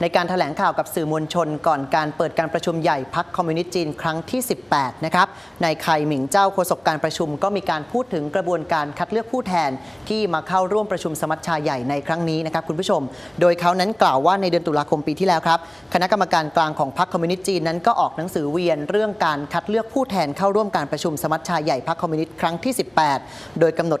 ในการถแถลงข่าวกับสื่อมวลชน ก่อนการเปิดการประชุมใหญ่พักคอมมิวนิสต์จีนครั้งที่ 18 นะครับในไข่หมิงเจ้าโฆษกการประชุมก็มีการพูดถึงกระบวนการคัดเลือกผู้แทน ที่มาเข้าร่วมประชุมสมัชชาใหญ่ในครั้งนี้นะครับคุณผู้ชม โดยเขานั้นกล่าวว่าในเดือนตุลาคมปีที่แล้วครับ คณะกรรมการกลางของพรรคอมมิวนิสต์จีนนั้นก็ออกหนังสือเวียนเรื่องการคัดเลือกผู้แทนเข้าร่วมการประชุมสมัชชาใหญ่พรรคคอมมิวนิสต์ครั้งที่ 18 โดยกำหนด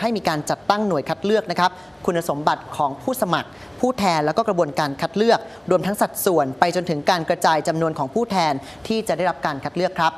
ให้มีการจัดตั้งหน่วยคัดเลือกนะครับ คุณสมบัติของผู้สมัคร ผู้แทนแล้วก็กระบวนการคัดเลือก รวมทั้งสัดส่วนไปจนถึงการกระจายจำนวนของผู้แทนที่จะได้รับการคัดเลือกครับ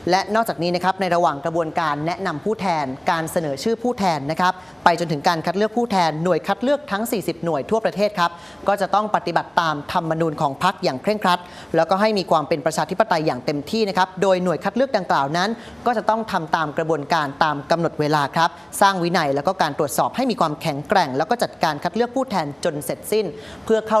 และนอกจากนี้นะครับในระหว่างกระบวนการแนะนำผู้แทน การเสนอชื่อผู้แทนนะครับไปจนถึงการคัดเลือกผู้แทนหน่วยคัดเลือกทั้ง 40 หน่วยทั่วประเทศครับก็จะต้องปฏิบัติตามธรรมนูญของพรรคอย่างเคร่งครัด แล้วก็ให้มีความเป็นประชาธิปไตยอย่างเต็มที่นะครับโดยหน่วยคัดเลือกดังกล่าวนั้น ก็จะต้องทำตามกระบวนการตามกำหนดเวลาครับสร้างวินัยแล้วก็การตรวจสอบให้มีความแข็งแกร่ง แล้วก็จัดการคัดเลือกผู้แทนจนเสร็จสิ้น เพื่อเข้า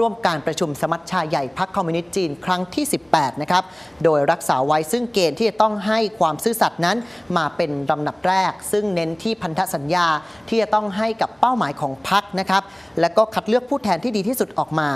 ร่วมการประชุมสมัชชาใหญ่พรรคคอมมิวนิสต์จีนครั้งที่ 18 นะครับโดยรักษาไว้ซึ่งเกณฑ์ที่จะต้องให้ความซื่อสัตย์นั้นมาเป็นลำดับแรก ซึ่งเน้นที่พันธสัญญาที่จะต้องให้กับเป้าหมายของพรรคนะครับ และก็คัดเลือกผู้แทนที่ดีที่สุดออกมา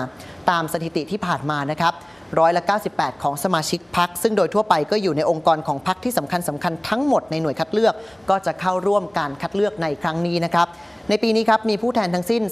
ตามสถิติที่ผ่านมานะครับ ร้อยละ 98 ของสมาชิกพัก ซึ่งโดยทั่วไปก็อยู่ในองค์กรของพักที่สำคัญสำคัญทั้งหมดในหน่วยคัดเลือก ก็จะเข้าร่วมการคัดเลือกในครั้งนี้นะครับ ในปีนี้ครับมีผู้แทนทั้งสิ้น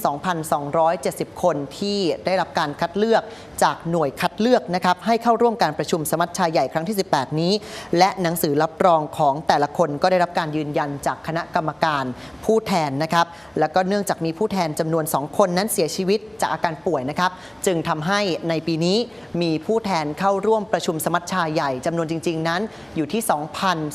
2,270 คนที่ได้รับการคัดเลือกจากหน่วยคัดเลือกนะครับให้เข้าร่วมการประชุมสมัชชาใหญ่ครั้งที่ 18 นี้ และหนังสือรับรองของแต่ละคนก็ได้รับการยืนยันจากคณะกรรมการผู้แทนนะครับแล้วก็เนื่องจากมีผู้แทนจำนวน 2 คนนั้นเสียชีวิตจากอาการป่วยนะครับจึงทำให้ในปีนี้มีผู้แทนเข้าร่วมประชุมสมัชชาใหญ่จำนวนจริง ๆ นั้นอยู่ที่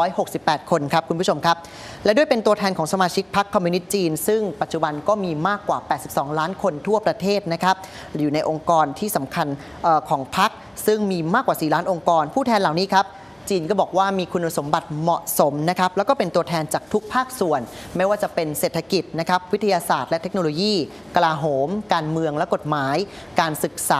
2,268 คนครับคุณผู้ชมครับ และด้วยเป็นตัวแทนของสมาชิกพรรคคอมมิวนิสต์จีน ซึ่งปัจจุบันก็มีมากกว่า 82 ล้านคนทั่วประเทศนะครับอยู่ในองค์กรที่สำคัญออของพรรคซึ่งมีมากกว่า 4 ล้านองค์กร ผู้แทนเหล่านี้ครับ จีนก็บอกว่ามีคุณสมบัติเหมาะสมนะครับแล้วก็เป็นตัวแทนจากทุกภาคส่วน ไม่ว่าจะเป็นเศรษฐกิจนะครับวิทยาศาสตร์และเทคโนโลยี กลาโหม การเมืองและกฎหมาย การศึกษ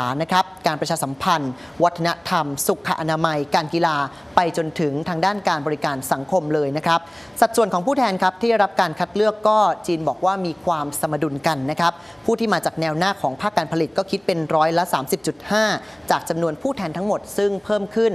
านะครับการประชาสัมพันธ์ วัฒนธรรม สุขอนามัย การกีฬา ไปจนถึงทางด้านการบริการสังคมเลยนะครับสัดส่วนของผู้แทนครับที่รับการคัดเลือกก็จีนบอกว่ามีความสมดุลกันนะครับผู้ที่มาจากแนวหน้าของภาคการผลิตก็คิดเป็นร้อยละ30.5 จากจำนวนผู้แทนทั้งหมด ซึ่งเพิ่มขึ้น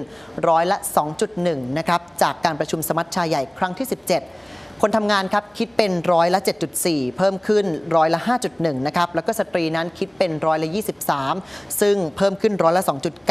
ร้อยละ3.1 นะครับ จากการประชุมสมัชชาใหญ่ครั้งที่ 17 คนทำงานครับคิดเป็นร้อยละ 7.4 เพิ่มขึ้นร้อยละ 5.1 นะครับ แล้วก็สตรีนั้นคิดเป็นร้อยละ 23 ซึ่งเพิ่มขึ้นร้อยละ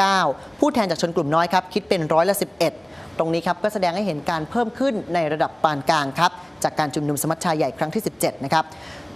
2.9 ผู้แทนจากชนกลุ่มน้อยครับคิดเป็นร้อยละ 11ตรงนี้ครับก็แสดงให้เห็นการเพิ่มขึ้นในระดับปานกลางครับจากการชุมนุมสมัชชาใหญ่ครั้งที่ 17 นะครับ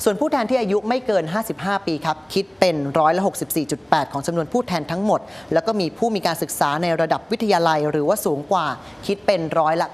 ส่วนผู้แทนที่อายุไม่เกิน 55 ปีครับ คิดเป็นร้อยละ64.8 ของจำนวนผู้แทนทั้งหมด แล้วก็มีผู้มีการศึกษาในระดับวิทยาลัยหรือว่าสูงกว่า คิดเป็นร้อยละ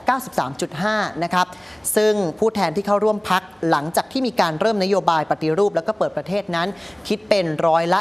93.5 นะครับ ซึ่งผู้แทนที่เข้าร่วมพักหลังจากที่มีการเริ่มนโยบายปฏิรูป แล้วก็เปิดประเทศนั้น คิดเป็นร้อยละ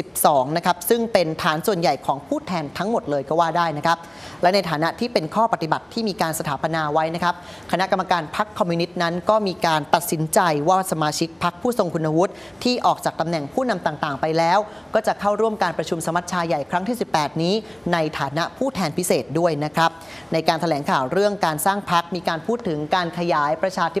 72 นะครับ ซึ่งเป็นฐานส่วนใหญ่ของผู้แทนทั้งหมดเลยก็ว่าได้นะครับ และในฐานะที่เป็นข้อปฏิบัติที่มีการสถาปนาไว้นะครับ คณะกรรมการพรรคคอมมิวนิสต์นั้นก็มีการตัดสินใจว่าสมาชิกพรรคผู้ทรงคุณวุฒิที่ออกจากตำแหน่งผู้นำต่างๆ ไปแล้ว ก็จะเข้าร่วมการประชุมสมัชชาใหญ่ครั้งที่ 18 นี้ในฐานะผู้แทนพิเศษด้วยนะครับ ในการแถลงข่าวเรื่องการสร้างพรรคมีการพูดถึงการขยายประชาธิ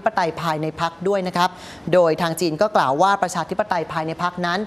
ปไตยภายในพรรคด้วยนะครับ โดยทางจีนก็กล่าวว่าประชาธิปไตยภายในพรรคนั้น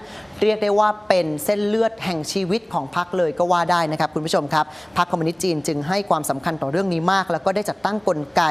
เรียกได้ว่าเป็นเส้นเลือดแห่งชีวิตของพรรคเลยก็ว่าได้นะครับคุณผู้ชมครับพรรคอมมิวนิสต์จีนจึงให้ความสำคัญต่อเรื่องนี้มาก แล้วก็ได้จัดตั้งกลไก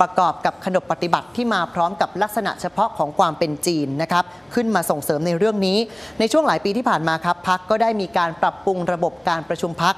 ประกอบกับขนบปฏิบัติที่มาพร้อมกับลักษณะเฉพาะของความเป็นจีนนะครับขึ้นมาส่งเสริมในเรื่องนี้ ในช่วงหลายปีที่ผ่านมาครับพักก็ได้มีการปรับปรุงระบบการประชุมพัก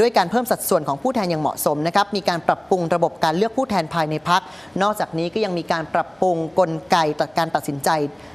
ด้วยการเพิ่มสัดส่วนของผู้แทนอย่างเหมาะสมนะครับ มีการปรับปรุงระบบการเลือกผู้แทนภายในพัก นอกจากนี้ก็ยังมีการปรับปรุงกลไกต่อการตัดสินใจ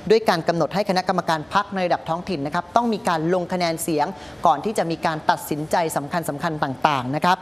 ด้วยการกำหนดให้คณะกรรมการพักในระดับท้องถิ่นนะครับ ต้องมีการลงคะแนนเสียงก่อนที่จะมีการตัดสินใจสำคัญสำคัญๆต่างๆนะครับ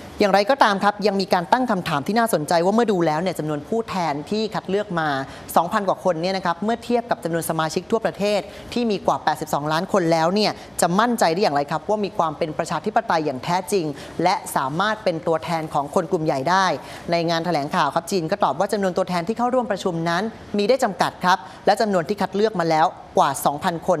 อย่างไรก็ตามครับ ยังมีการตั้งคำถามที่น่าสนใจว่าเมื่อดูแล้วเนี่ยจำนวนผู้แทนที่คัดเลือกมา 2,000 กว่าคนเนี่ยนะครับเมื่อเทียบกับจำนวนสมาชิกทั่วประเทศที่มีกว่า 82 ล้านคนแล้วเนี่ยจะมั่นใจได้อย่างไรครับ ว่ามีความเป็นประชาธิปไตยอย่างแท้จริง และสามารถเป็นตัวแทนของคนกลุ่มใหญ่ได้ ในงานแถลงข่าวครับจีนก็ตอบว่าจำนวนตัวแทนที่เข้าร่วมประชุมนั้น มีได้จำกัดครับและจำนวนที่คัดเลือกมาแล้วกว่า 2,000 คน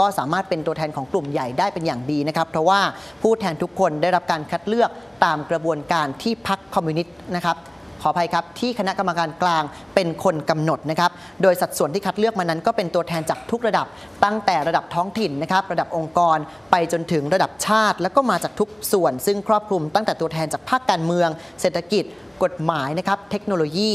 ก็สามารถเป็นตัวแทนของกลุ่มใหญ่ได้เป็นอย่างดีนะครับเพราะว่าผู้แทนทุกคนได้รับการคัดเลือกตามกระบวนการที่พรรคคอมมิวนิสต์นะครับขออภัยครับ ที่คณะกรรมการกลางเป็นคนกำหนดนะครับ โดยสัดส่วนที่คัดเลือกมานั้นก็เป็นตัวแทนจากทุกระดับ ตั้งแต่ระดับท้องถิ่นนะครับ ระดับองค์กรไปจนถึงระดับชาติ แล้วก็มาจากทุกส่วน ซึ่งครอบคลุมตั้งแต่ตัวแทนจากภาคการเมือง เศรษฐกิจกฎหมายนะครับเทคโนโลยี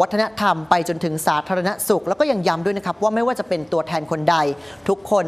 วัฒนธรรมไปจนถึงสาธารณสุข แล้วก็ยังย้ำด้วยนะครับว่าไม่ว่าจะเป็นตัวแทนคนใด ทุกคน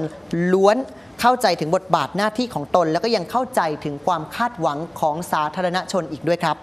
ล้วน เข้าใจถึงบทบาทหน้าที่ของตน แล้วก็ยังเข้าใจถึงความคาดหวังของสาธารณชนอีกด้วยครับ